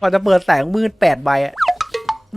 ก่อนจะเปิดแสงมืดแปดใบอะ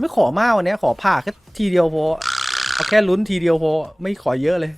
ไม่ขอมากวันนี้ขอผ่าแค่ทีเดียวพอเอาแค่ลุ้นทีเดียวพอไม่ขอเยอะเลย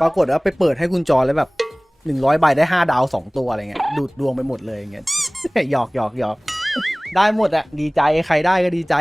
ปรากฏว่าไปเปิดให้คุณจอแล้วแบบหนึ่งร้อยใบได้ห้าดาวสองตัวอะไรเงี้ยดูดดวงไปหมดเลยอย่างเงี้ยหยอกหยอกหยอกได้หมดอะดีใจใครได้ก็ดีใจ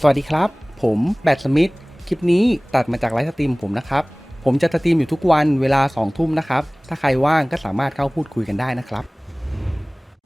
สวัสดีครับ ผมแบทสมิธคลิปนี้ตัดมาจากไลฟ์สตรีมผมนะครับ ผมจะสตรีมอยู่ทุกวันเวลา2ทุ่มนะครับ ถ้าใครว่างก็สามารถเข้าพูดคุยกันได้นะครับ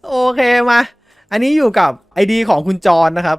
โอเคมา อันนี้อยู่กับ ID ของคุณจรนะครับ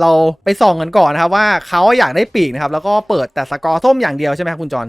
เราไปส่องกันก่อนนะครับว่าเขาอยากได้ปีกนะครับ แล้วก็เปิดแต่สกอร์ส้มอย่างเดียวใช่ไหมครับคุณจร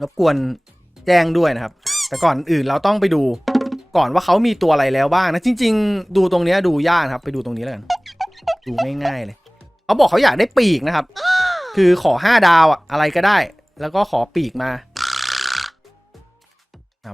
รบกวนแจ้งด้วยนะครับ แต่ก่อนอื่นเราต้องไปดูก่อนว่าเขามีตัวอะไรแล้วบ้างนะ จริง ๆ ดูตรงนี้ดูยากครับ ไปดูตรงนี้แล้วกัน ดูง่ายๆเลย เขาบอกเขาอยากได้ปีกนะครับ คือขอ 5 ดาวอะอะไรก็ได้ แล้วก็ขอปีกมา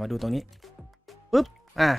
มาดูตรงนี้ปึ๊บ อะ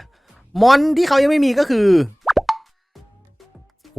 มอนที่เขายังไม่มีก็คือโห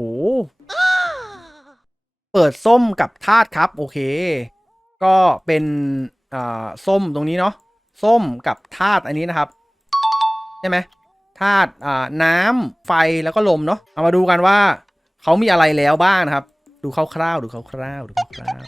เปิดส้มกับธาตุครับ โอเค ก็เป็นอ่าส้มตรงนี้เนาะส้มกับธาตุอันนี้นะครับใช่ไหมธาตุอ่าน้ำไฟแล้วก็ลมเนาะเอามาดูกันว่าเขามีอะไรแล้วบ้างนะครับ ดูคร่าวๆดูคร่าวๆดูคร่าว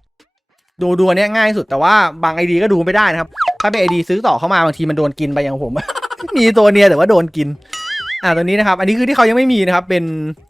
ๆดูดูอันเนี้ยง่ายสุดแต่ว่าบางไอดีก็ดูไม่ได้นะครับ ถ้าเป็นไอดีซื้อต่อเข้ามาบางทีมันโดนกินไปอย่างผม มีตัวเนียแต่ว่าโดนกิน อ่าตัวนี้นะครับ อันนี้คือที่เขายังไม่มีนะครับ เป็น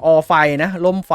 ออไฟนะล่มไฟ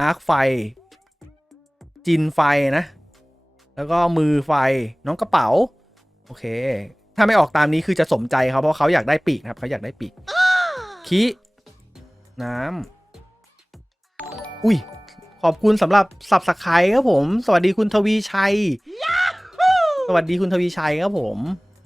อาร์คไฟ จินไฟนะ แล้วก็มือไฟ น้องกระเป๋า โอเค ถ้าไม่ออกตามนี้คือจะสมใจเขาเพราะเขาอยากได้ปีกนะครับ เขาอยากได้ปีกคีน้ำ อุ้ย ขอบคุณสำหรับสับสไครครับผม สวัสดีคุณทวีชัย สวัสดีคุณทวีชัยครับผม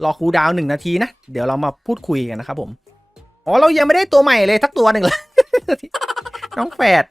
รอคูดาวหนึ่งนาทีนะ เดี๋ยวเรามาพูดคุยกันนะครับผม อ๋อเรายังไม่ได้ตัวใหม่เลยทักตัวหนึ่งเลยน้องแฝด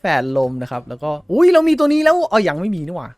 แฝดลมนะครับ แล้วก็อุ้ยเรามีตัวนี้แล้วอ๋อยังไม่มีนี่หว่า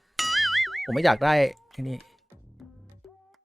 ผมไม่อยากได้ไอ้นี่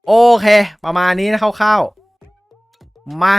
โอเค ประมาณนี้นะคร่าวๆมา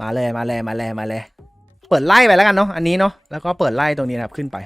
มาเลยมาเลยมาเลยมาเลยเปิดไล่ไปแล้วกันเนาะอันนี้เนาะแล้วก็เปิดไล่ตรงนี้นะครับขึ้นไป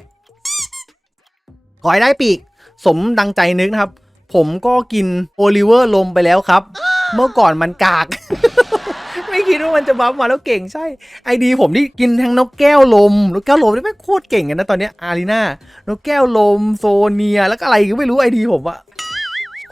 ขอให้ได้ปีก สมดังใจนึกนะครับ ผมก็กินโอลิเวอร์ลมไปแล้วครับ เมื่อก่อนมันกาก ไม่คิดว่ามันจะบัฟมาแล้วเก่งใช่ไอดี ผมที่กินทั้งนกแก้วลมนกแก้วลมนี่แม่โคตรเก่งกันนะตอนนี้อารีนานกแก้วลมโซเนีย แล้วก็อะไรก็ไม่รู้ไอดี ผมอะ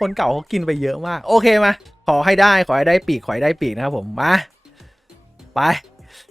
คนเก่าเขากินไปเยอะมาก โอเคมา ขอให้ได้ขอให้ได้ปีกขอให้ได้ปีกนะครับผมมาไป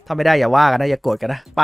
ถ้าไม่ได้อย่าว่ากันนะอย่าโกรธกันนะไป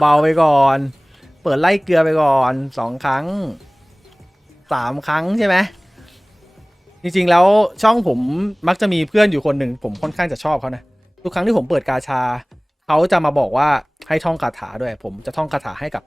เบาๆไปก่อน เปิดไล่เกลือไปก่อนสองครั้ง สามครั้งใช่ไหมจริงๆ แล้วช่องผมมักจะมีเพื่อนอยู่คนหนึ่งผมค่อนข้างจะชอบเขานะทุกครั้งที่ผมเปิดกาชาเขาจะมาบอกว่าให้ท่องคาถาด้วย ผมจะท่องคาถาให้กับ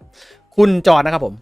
คุณจอดนะครับผม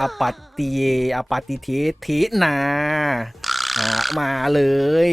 อปัตติเยอปัตติเททินามาเลย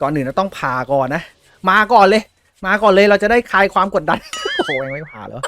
ก่อนอื่นเราต้องผ่าก่อนนะ มาก่อนเลย มาก่อนเลยเราจะได้คลายความกดดันโอ้โหยังไม่ผ่าเหรอ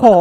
ขอ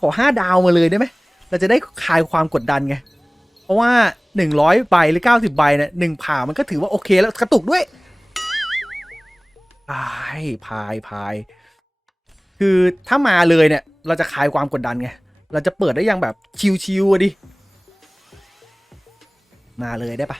ขอห้าดาวมาเลยได้ไหมเราจะได้คลายความกดดันไง เพราะว่าหนึ่งร้อยใบหรือเก้าสิบใบเนี่ยหนึ่งผ่ามันก็ถือว่าโอเคแล้วกระตุกด้วยพายพายพาย คือถ้ามาเลยเนี่ย เราจะคลายความกดดันไง เราจะเปิดได้ย่างแบบชิวๆดิ มาเลยได้ปะ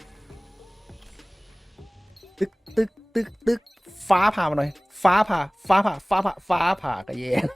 ตึกตึกตึกตึกฟ้าผ่ามาหน่อย ฟ้าผ่า ฟ้าผ่า ฟ้าผ่า ฟ้าผ่ากระเยน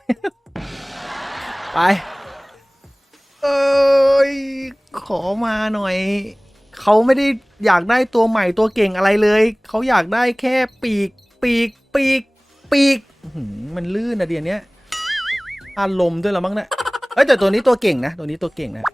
ไป เอ้ย ขอมาหน่อย เขาไม่ได้อยากได้ตัวใหม่ตัวเก่งอะไรเลย เขาอยากได้แค่ปีก ปีก ปีก ปีก มันลื่นนะเดี๋ยวนี้อารมณ์ด้วยละมั้งเนี่ยเอ้แต่ตัวนี้ตัวเก่งนะ ตัวนี้ตัวเก่งนะ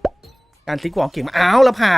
การติ๊กหวองเก่งมาอ้าวแล้วผ่า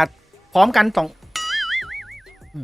พร้อมกันสอง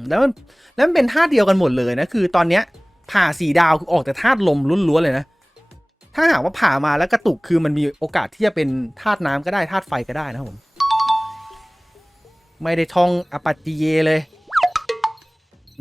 แล้วมันแล้วมันเป็นธาตุเดียวกันหมดเลยนะ คือตอนเนี้ยผ่าสีดาวคือออกแต่ธาตุลมล้วนๆเลยนะ ถ้าหากว่าผ่ามาแล้วกระตุกคือมันมีโอกาสที่จะเป็นธาตุน้ำก็ได้ธาตุไฟก็ได้นะครับผม ไม่ได้ท่องอปัตติเยเลย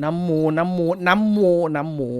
น้ำหมูน้ำหมูน้ำหมูน้ำหมู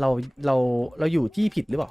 เราเราเราอยู่ที่ผิดหรือเปล่า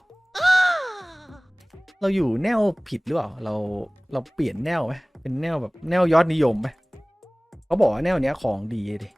เราอยู่แนวผิดหรือเปล่า เราเราเปลี่ยนแนวไหมเป็นแนวแบบแนวยอดนิยมไหมเขาบอกว่าแนวเนี้ยของดีดิ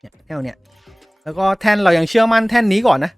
เนี่ยแนวเนี้ยแล้วก็แท่นเรายังเชื่อมั่นแท่นนี้ก่อนนะ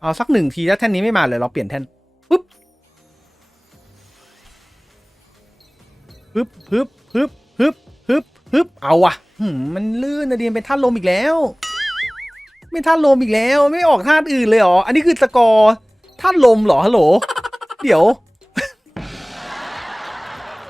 เอาสักหนึ่งทีถ้าแท่นนี้ไม่มาเลยเราเปลี่ยนแท่น ปึ๊บปึ๊บปึ๊บปึ๊บปึ๊บปึ๊บเอาวะมันลื่นนะเดียมเป็นท่าลมอีกแล้วเป็นท่าลมอีกแล้ว ไม่ออกท่าอื่นเลยเหรอ อันนี้คือสกอร์ท่าลมเหรอฮัลโหล เดี๋ยว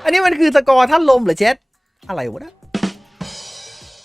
อันนี้มันคือสกอร์ท่าลมเหรอเชดอะไรวะนะ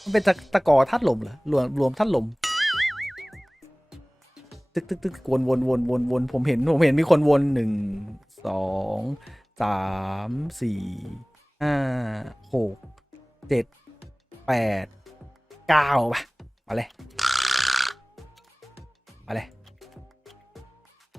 มันเป็นตะตะกอท่าลมเหรอรวมรวมท่าลมตึกตึกตึกวนวนวนวนวนผมเห็นผมเห็นมีคนวนหนึ่งสองสามสี่ ห้าหกเจ็ดแปดเก้าไปมาเลย มาเลย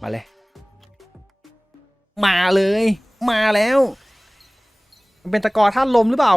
มาเลย มาเลย มาแล้วมันเป็นตะกอท่าลมหรือเปล่า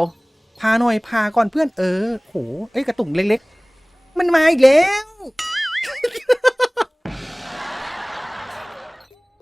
พาหน่อยพาก่อนเพื่อนเออโหเอ้ยกระตุ่งเล็กๆ มันมาอีกแล้ว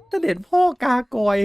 เสด็จพ่อกากอย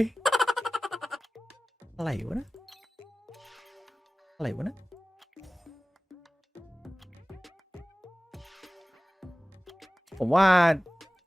อะไรวะนะ อะไรวะนะผมว่า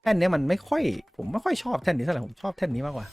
แท่นนี้มันไม่ค่อย ผมไม่ค่อยชอบแท่นนี้เท่าไหร่ผมชอบแท่นนี้มากกว่า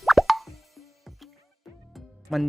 มัน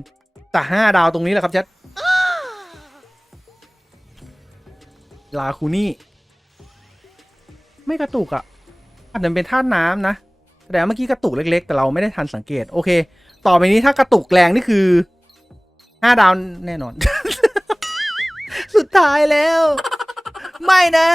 แต่ห้าดาวตรงนี้แหละครับแชทลาคูนี่ ไม่กระตุกอะ่ะอาจจะเป็นท่าน้ำนะแต่เมื่อกี้กระตุกเล็ก ๆ แต่เราไม่ได้ทันสังเกต โอเค ต่อไปนี้ถ้ากระตุกแรงนี่คือห้าดาวแน่นอน สุดท้ายแล้ว ไม่นะ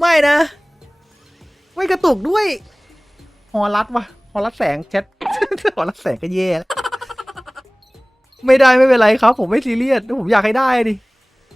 ไม่นะ ไม่กระตุกด้วยฮอรัดวะฮอรัดแสงแชทฮอรัดแสงก็แย่แล้วไม่ได้ไม่เป็นไรครับ ผมไม่ซีเรียสผมอยากให้ได้ดิ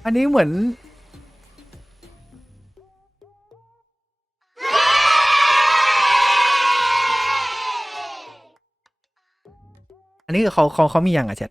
อันนี้เหมือน อันนี้เขาเขาเขามียังอะแชท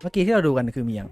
เมื่อกี้ที่เราดูกันคือมียัง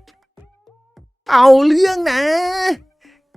เอาเรื่องนะ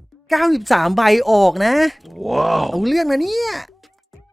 93 ใบออกนะ Wow. เอาเรื่องนะเนี่ย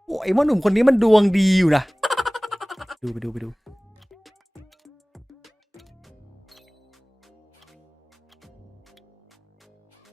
โอ้ยว่าหนุ่มคนนี้มันดวงดีอยู่นะ ดูไปดูไปดู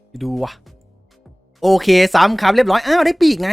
ไปดูวะโอเคซ้ำครับเรียบร้อย อ้าว ได้ปีกไง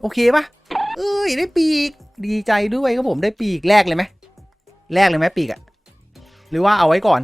โอเคปะเอ้ย ได้ปีก ดีใจด้วยครับผมได้ปีกแรกเลยไหมแรกเลยไหมปีกอะ หรือว่าเอาไว้ก่อน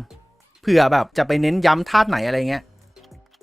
เผื่อแบบจะไปเน้นย้ำธาตุไหนอะไรเงี้ย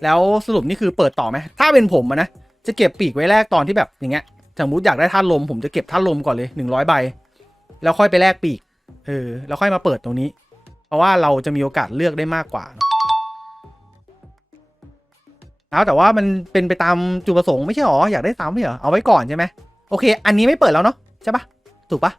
แล้วสรุปนี่คือเปิดต่อไหม ถ้าเป็นผมนะ จะเก็บปีกไว้แรกตอนที่แบบอย่างเงี้ยสมมติอยากได้ธาตุลมผมจะเก็บธาตุลมก่อนเลยหนึ่งร้อยใบ แล้วค่อยไปแลกปีก เออ แล้วค่อยมาเปิดตรงนี้ เพราะว่าเราจะมีโอกาสเลือกได้มากกว่าเอาแต่ว่ามันเป็นไปตามจุดประสงค์ไม่ใช่หรอ อยากได้ตามไม่ใช่หรอ เอาไว้ก่อนใช่ไหมโอเค อันนี้ไม่เปิดแล้วเนาะใช่ปะถูกปะ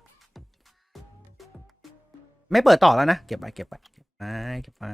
ไม่เปิดต่อแล้วนะ เก็บไปเก็บไปเก็บไปเก็บไป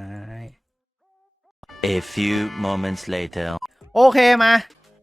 A few moments later. โอเคมา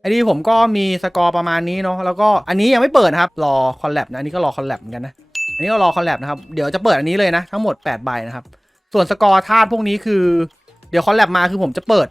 อันนี้ผมก็มีสกอร์ประมาณนี้เนาะแล้วก็อันนี้ยังไม่เปิดนะครับ รอคอลแลบนะอันนี้ก็รอคอลแลบเหมือนกันนะอันนี้ก็รอคอลแลบนะครับเดี๋ยวจะเปิดอันนี้เลยนะ ทั้งหมด8ใบนะครับ ส่วนสกอร์ธาตุพวกนี้คือ เดี๋ยวคอลแลบมาคือผมจะเปิด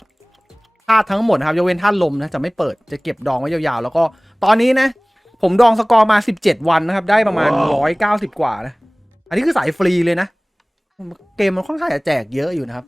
ธาตุทั้งหมดนะครับยกเว้นธาตุลมนะจะไม่เปิดจะเก็บดองไว้ยาวๆ แล้วก็ตอนนี้นะ ผมดองสกอร์มา 17 วันนะครับ ได้ประมาณ 190 กว่านะ อันนี้คือสายฟรีเลยนะ เกมมันค่อนข้างจะแจกเยอะอยู่นะครับ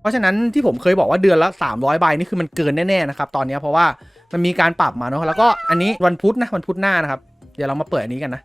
เพราะฉะนั้นที่ผมเคยบอกว่าเดือนละ 300ใบนี่คือมันเกินแน่ๆนะครับตอนนี้เพราะว่ามันมีการปรับมาเนาะแล้วก็อันนี้วันพุธนะวันพุธหน้านะครับ เดี๋ยวเรามาเปิดอันนี้กันนะ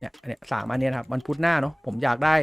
เนี่ยอันเนี้ยสามอันนี้นะครับวันพุธหน้าเนาะผมอยากได้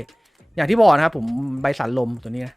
อย่างที่บอกนะครับ ผมใบสันลมตัวนี้นะ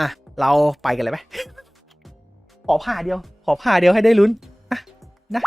อะเราไปกันเลยไหมขอผ่าเดียว ขอผ่าเดียวให้ได้ลุ้นอะนะ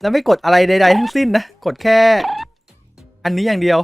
แล้วไม่กดอะไรใด ๆ ทั้งสิ้นนะ กดแค่ อันนี้อย่างเดียว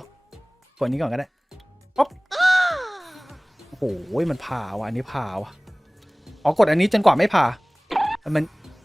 กดนี้ก่อนก็ได้ป๊อปโอ้โหมันผ่าว่ะอันนี้ผ่าว่ะอ๋อกดอันนี้จนกว่าไม่ผ่า มัน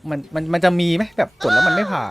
มันมันมันจะมีไหมแบบกดแล้วมันไม่ผ่า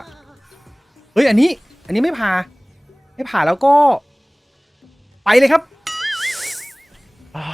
เฮ้ยอันนี้ อันนี้ไม่ผ่า ไม่ผ่าแล้วก็ ไปเลยครับอ่า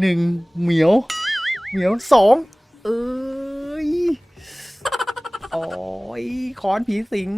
หนึ่งเหมียว เหมียวสองเอ้ย โอ้ยขอนผีสิง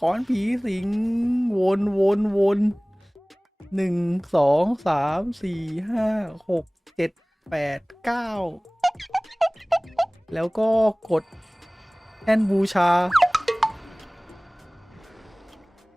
ขอนผีสิง วนวนวนหนึ่งสองสามสี่ห้าหกเจ็ดแปดเก้าแล้วก็กดแอนบูชา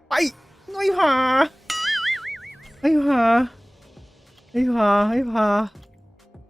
ไปไม่ผ่าไม่ผ่าไม่ผ่าไม่ผ่า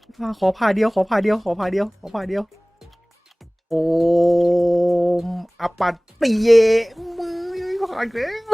ไม่ผ่าขอผ่าเดียวขอผ่าเดียวขอผ่าเดียวขอผ่าเดียว โอมอปัตติเยมือไม่ผ่าอีกแล้ว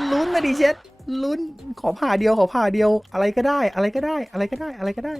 มลุ้นนะดิเช็ดลุ้นขอผ่าเดียวขอผ่าเดียวอะไรก็ได้ อะไรก็ได้ อะไรก็ได้ อะไรก็ได้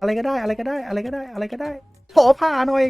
อะไรก็ได้ อะไรก็ได้ อะไรก็ได้ อะไรก็ได้ ขอผ่าหน่อย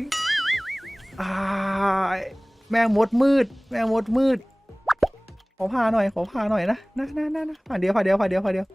อ่าแม่มดมืด แม่มดมืด ขอผ่าหน่อย ขอผ่าหน่อยนะนะนะนะนะผ่าเดียวผ่าเดียวผ่าเดียวผ่าเดียว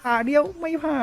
ผ่าเดียวไม่ผ่า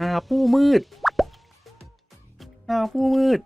หาผู้มืด หาผู้มืด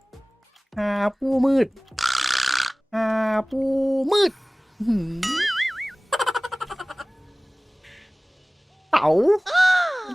หาผู้มืด หาผู้มืดเต๋า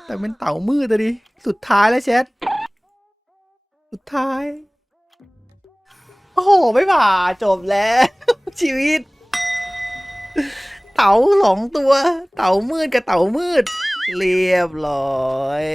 แต่เป็นเต๋ามืดอะดิ สุดท้ายแล้วเชท สุดท้าย โอ้โห ไม่ผ่าจบแล้ว ชีวิต เต๋าสองตัว เต๋ามืดกับเต๋ามืด เรียบร้อย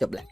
จบแหละ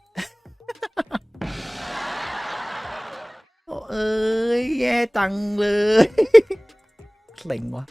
เอ้ยแย่จังเลยเซ็งวะ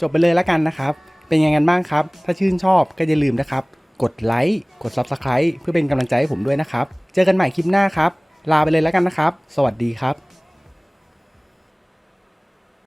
จบไปเลยแล้วกันนะครับ เป็นยังไงกันบ้างครับ ถ้าชื่นชอบก็อย่าลืมนะครับ กดไลค์ กด Subscribe เพื่อเป็นกำลังใจให้ผมด้วยนะครับ เจอกันใหม่คลิปหน้าครับ ลาไปเลยแล้วกันนะครับ สวัสดีครับ